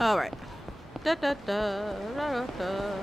All right. Da, da, da, da, da.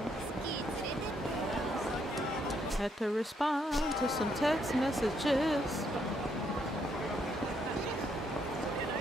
Had to respond to some text messages.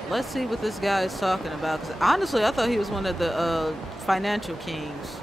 Let's see what this guy is talking about. Cause honestly, I thought he was one of the uh, financial kings.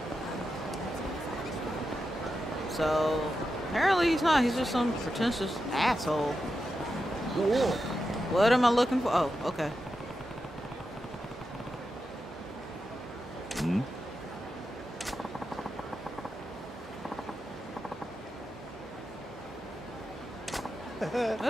So apparently he's not. He's just some pretentious asshole. What am I looking for? Oh, okay.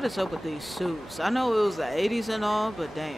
What is up with these suits? I know it was the 80s and all, but damn.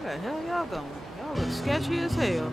Where the hell y'all going? Y'all look sketchy as hell.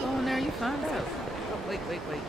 Go in there, you find out. Oh, wait, wait, wait.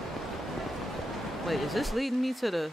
Wait, is this leading me to the...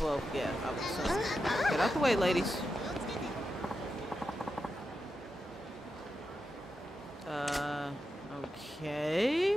Well, yeah, I. Get out the way, ladies. Uh, okay.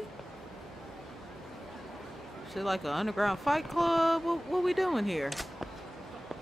Is it like an underground fight club? What, what we doing here?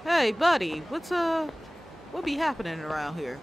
Hey, buddy, what's, uh, what be happening around here?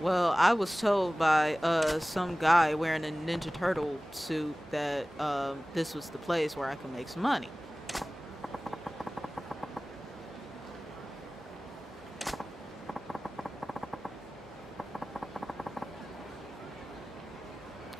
Well, I was told by uh, some guy wearing a Ninja Turtle suit that um, this was the place where I can make some money.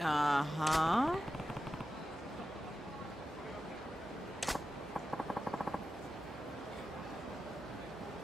Uh-huh.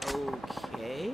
Okay.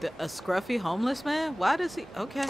The, a scruffy homeless man? Why does he? Okay.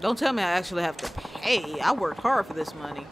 Don't tell me I actually have to pay. I worked hard for this money.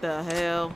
What the hell?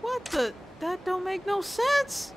What the? That don't make no sense.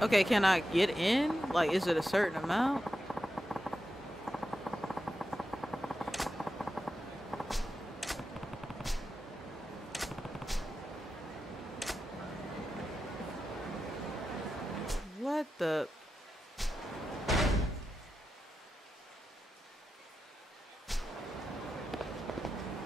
Okay, can I get in? Like, is it a certain amount? What the?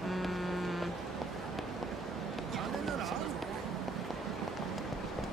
Hmm.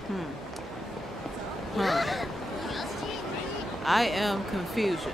Hmm. Huh. I am confusion.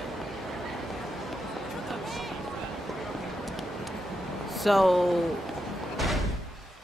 So,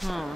huh.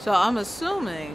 So I'm assuming.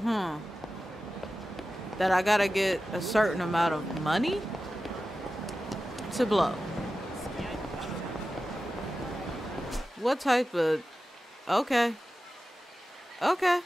Hmm. That I gotta get a certain amount of money to blow. What type of... Okay. Okay.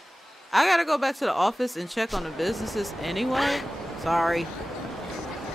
I gotta go back to the office and check on the businesses anyway. Sorry.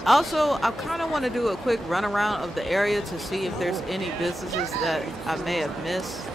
Also, I kind of want to do a quick run around of the area to see if there's any businesses that I may have missed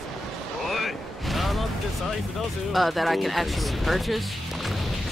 uh, that I can actually purchase.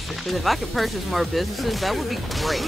Because if I could purchase more businesses, that would be great.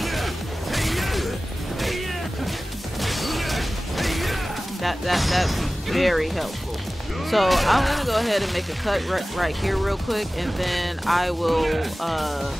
That that that very helpful. So I'm gonna go ahead and make a cut right, right here real quick, and then I will. Uh,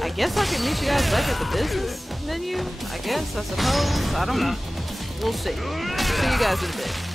I guess I can meet you guys back at the business menu. I guess I suppose. I don't know. We'll see. See you guys in a bit.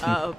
Uh,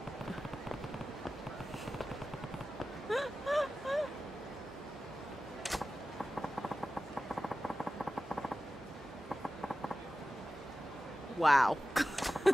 wow.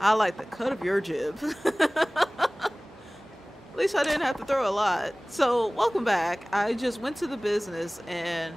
I like the cut of your jib. At least I didn't have to throw a lot. So, welcome back. I just went to the business and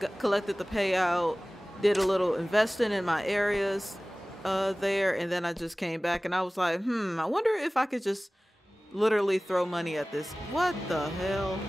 got, collected the payout, did a little investing in my areas uh, there, and then I just came back and I was like, hmm, I wonder if I could just literally throw money at this. What the hell?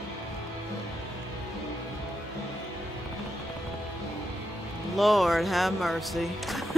Lord have mercy.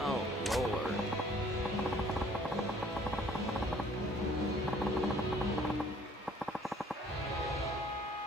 oh.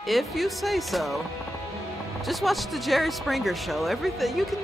If you say so. Just watch the Jerry Springer show. Everything you can.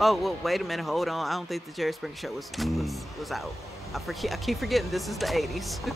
Oh well, wait a minute. Hold on. I don't think the Jerry Springer show was was, hmm. was out. I forget. I keep forgetting this is the '80s.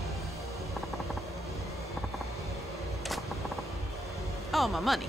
oh, my money.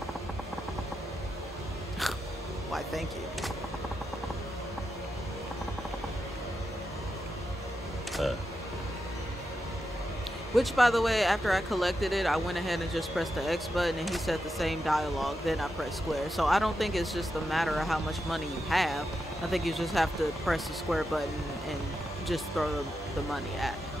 By the way, after I collected it, I went ahead and just pressed the X button, and he said the same dialogue. Then I pressed square. So I don't think it's just a matter of how much money you have. I think you just have to press the square button and just throw the, the money at him.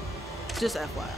Just FYI.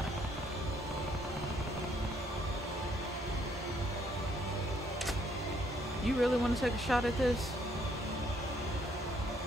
You really want to take a shot at this?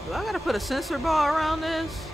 Do I gotta put a sensor bar around this?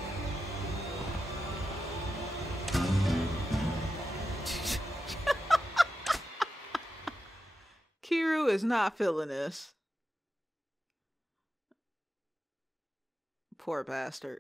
Is not feeling this. Poor bastard.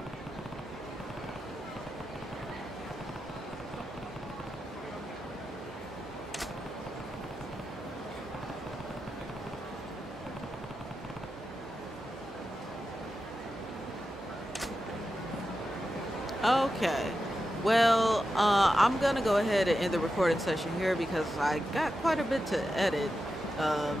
Okay. Well, uh, I'm gonna go ahead and end the recording session here because I got quite a bit to edit um,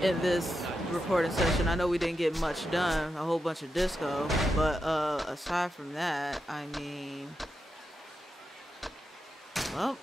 in this recording session. I know we didn't get much done, a whole bunch of disco, but uh, aside from that, I mean, well,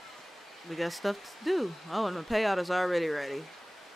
we got stuff to do. Oh, and the payout is already ready,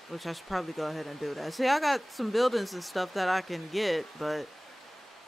which I should probably go ahead and do that. See, I got some buildings and stuff that I can get, but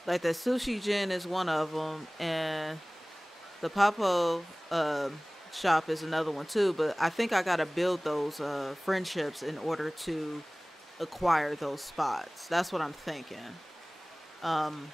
like the sushi gin is one of them, and the Poppo uh, shop is another one too. But I think I gotta build those uh, friendships in order to acquire those spots. That's what I'm thinking. Um,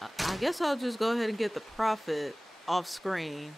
I- guess I'll just go ahead and get the profit off screen,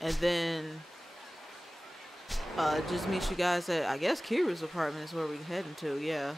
and then uh, just meet you guys at I guess Kira's apartment is where we're heading to. Yeah.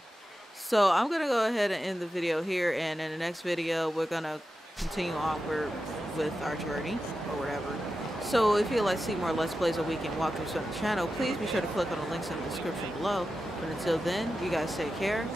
So I'm gonna go ahead and end the video here, and in the next video we're gonna continue onward with our journey or whatever. So if you'd like to see more Let's Plays or weekend walkthroughs on the channel, please be sure to click on the links in the description below. But until then, you guys take care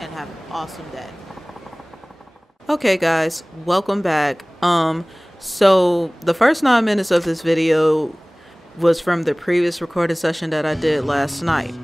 and have an awesome day. Okay guys, welcome back. Um so the first 9 minutes of this video was from the previous recorded session that I did last night.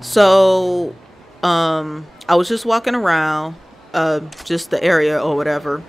So um I was just walking around uh just the area or whatever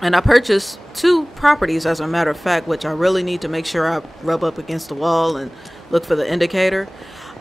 and I purchased two properties as a matter of fact, which I really need to make sure I rub up against the wall and look for the indicator.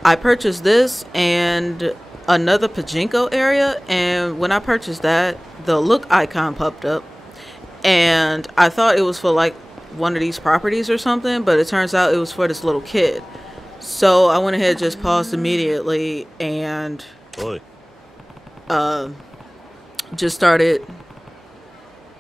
I purchased this and another Pachinko area, and when I purchased that, the look icon popped up, and I thought it was for like one of these properties or something, but it turns out it was for this little kid. So I went ahead and just paused immediately and boy. Um, just started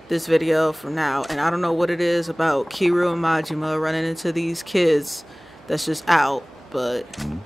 this video from now and I don't know what it is about Kiryu and Majima running into these kids that's just out, but mm-hmm.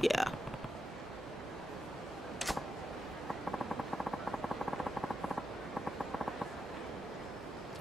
yeah.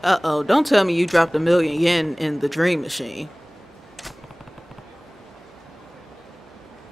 Uh-oh, don't tell me you dropped a million yen in the dream machine.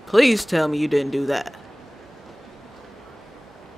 Please tell me you didn't do that.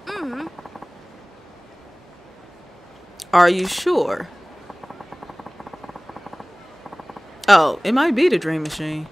Mm. Are you sure? Oh, it might be the dream machine.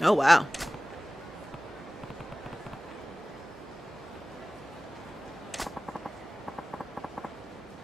Oh, wow.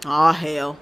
Aw, hell.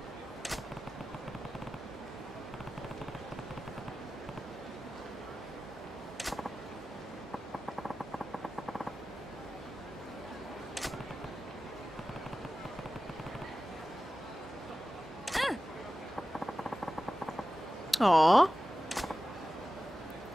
Aw.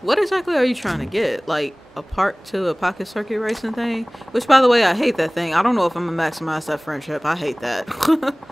What exactly are you trying to get? Like a part to a pocket circuit racing thing? Which, by the way, I hate that thing. I don't know if I'm gonna maximize that friendship. I hate that.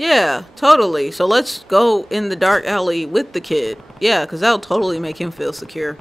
Yeah, totally. So let's go in the dark alley with the kid. Yeah, because that'll totally make him feel secure.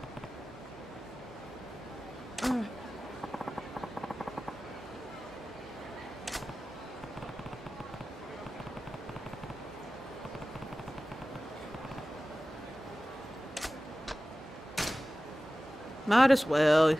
Might as well.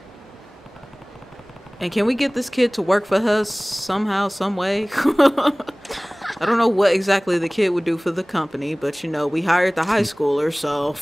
And can we get this kid to work for us somehow, some way? I don't know what exactly the kid would do for the company, but you know, we hired the high schooler, so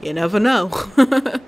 you never know.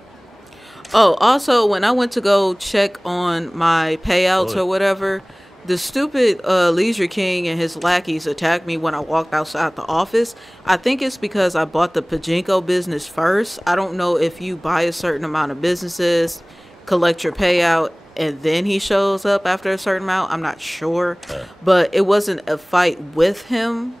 oh, also, when I went to go check on my payouts or whatever, the stupid uh, Leisure King and his lackeys attacked me when I walked outside the office. I think it's because I bought the Pachinko business first. I don't know if you buy a certain amount of businesses, collect your payout, and then he shows up after a certain amount. I'm not sure. But it wasn't a fight with him.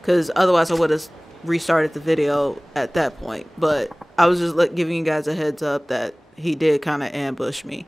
Because otherwise I would have restarted the video at that point. But I was just like, giving you guys a heads up that he did kind of ambush me.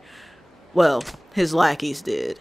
Well, his lackeys did.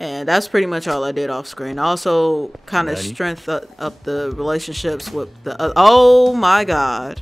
And that's pretty much all I did off screen. I also kind of strength up, up the relationships with the. Uh, oh my god.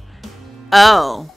Oh.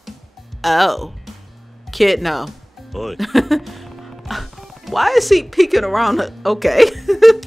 Oh. Kid, no. Oi. Why is he peeking around? the- Okay.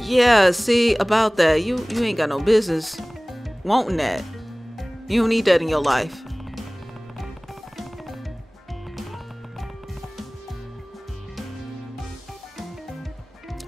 yeah, see about that. You you ain't got no business wanting that. You don't need that in your life.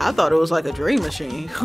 I thought it was like a dream machine.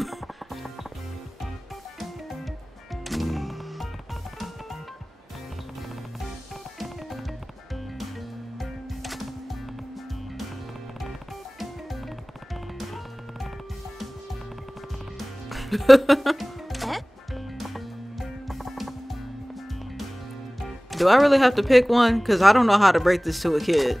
Do I really have to pick one? Because I don't know how to break this to a kid.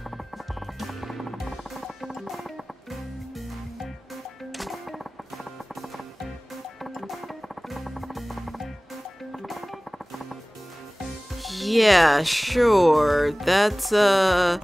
Yeah, sure. That's uh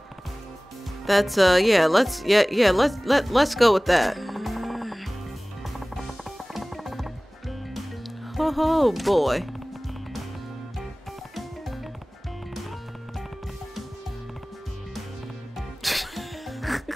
that's uh yeah, let's yeah, yeah, let's let let's go with that. Oh, oh boy.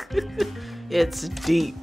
it's deep.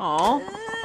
Aw.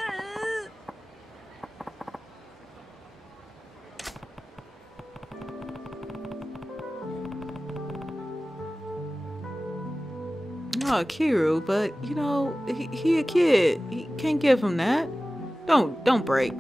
Oh, Kiryu, but you know, he, he a kid. He can't give him that. Don't don't break.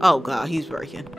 Oh god, he's breaking.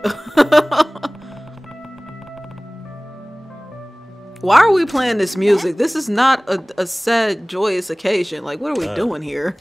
Why are we playing this music? This is not a, a sad, joyous occasion. Like, what are we Uh. doing here?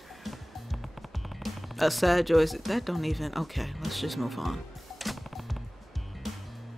A sad, joyous. That don't even. Okay, let's just move on.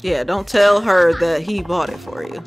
Yeah, don't tell her that he bought it for you.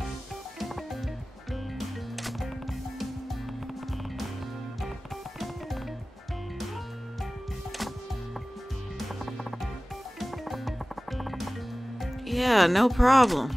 Yeah, no problem.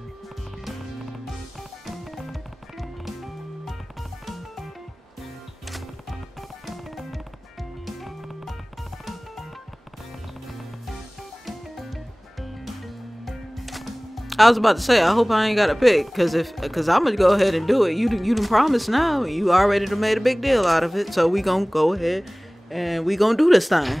I was about to say, I hope I ain't got a pick, because if, because I'm gonna go ahead and do it. You you can promise now, you already made a big deal out of it, so we gonna go ahead and we gonna do this thing.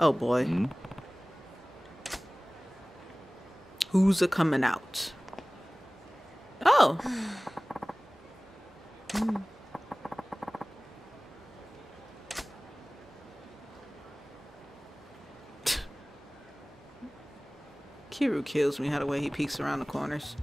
Oh boy. Hmm? Who's a coming out? Oh. Kiryu kills me how the way he peeks around the corners.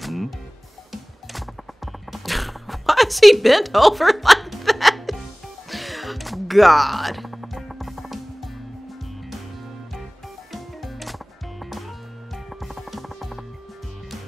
Hmm? Why is he bent over like? God.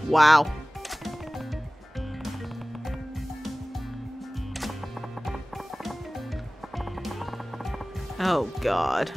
Wow. Oh, God.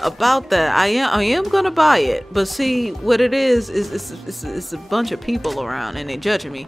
Yeah, about that. I am I am gonna buy it. But see what it is is it's, it's, it's a bunch of people around and they judging me.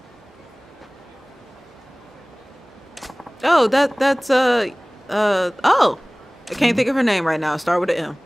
Oh, that that's uh uh oh. I can't think of her name right now. Start with an M.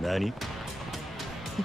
Nani?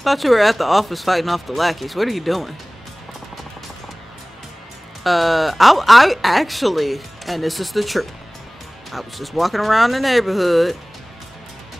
Thought you were at the office fighting off the lackeys. What are you doing? Uh, I, I actually, and this is the truth. I was just walking around the neighborhood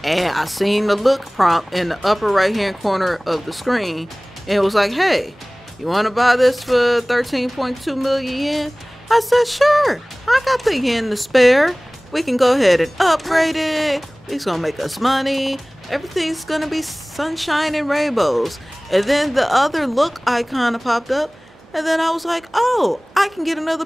and I seen the look prompt in the upper right hand corner of the screen. And it was like, hey, you want to buy this for 13.2 million yen? I said, sure. I got the yen to spare. We can go ahead and upgrade it. It's to make us money. Everything's to be sunshine and rainbows. And then the other look icon popped up. And then I was like, oh, I can get another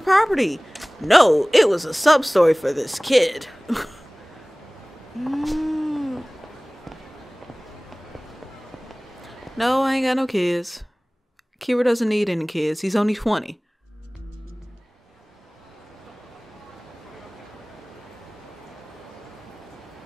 property. No, it was a sub story for this kid. Mm. No, I ain't got no kids. Kira doesn't need any kids. He's only 20.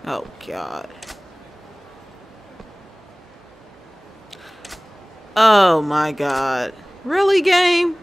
Oh, God. Oh, my God. Really, game?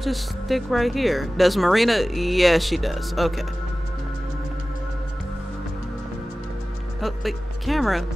Just stick right here. Does Marina? Yeah, she does. Okay. Oh, wait, camera.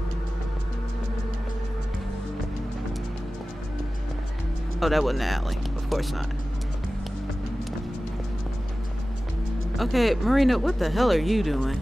Oh, that wasn't Allie. Of course not. Okay, Marina, what the hell are you doing?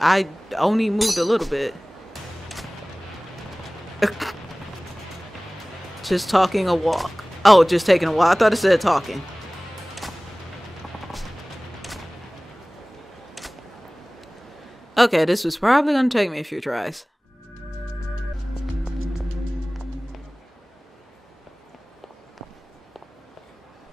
I only moved a little bit. just talking a walk. Oh, just taking a while. I thought it said talking. Okay, this was probably going to take me a few tries.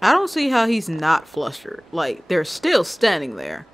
I don't see how he's not flustered. Like, they're still standing there.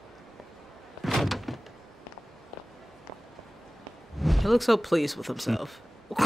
He looks so pleased with himself.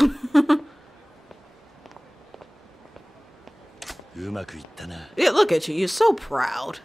yeah, look at you. You're so proud.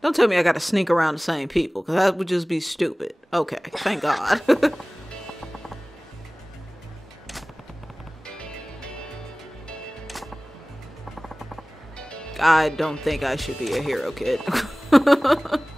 Don't tell me I gotta sneak around the same people, because that would just be stupid. Okay, thank God. I don't think I should be a hero kid.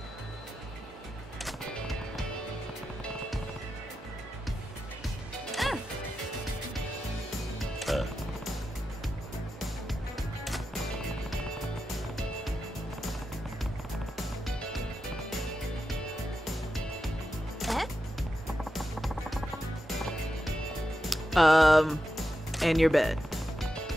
your bed.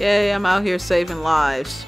Yay, I'm out here saving lives.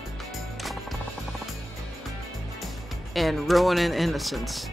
And ruining innocence.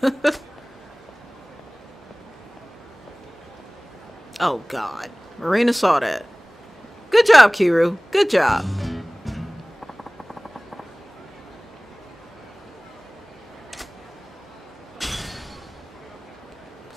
oh god. Marina saw that. Good job, Kiryu. Good job.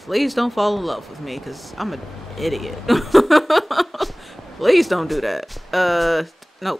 Please don't fall in love with me, because I'm an idiot. Please don't do that. Uh, no.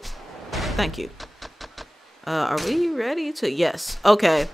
Thank you. Uh, are we ready to? Yes. Okay.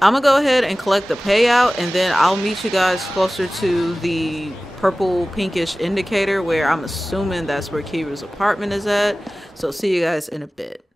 I'm gonna go ahead and collect the payout, and then I'll meet you guys closer to the purple pinkish indicator where I'm assuming that's where Kiryu's apartment is at. So see you guys in a bit.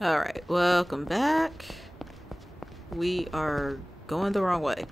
Alright, welcome back. We are going the wrong way.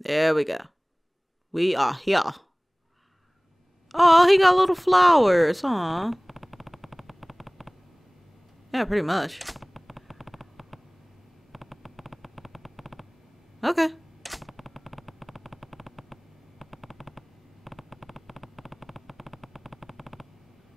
There we go. We are here. Oh, he got little flowers. huh? Yeah, pretty much. Okay.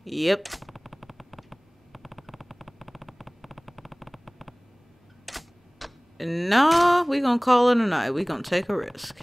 Yep. No, we gonna call it a night. We gonna take a risk.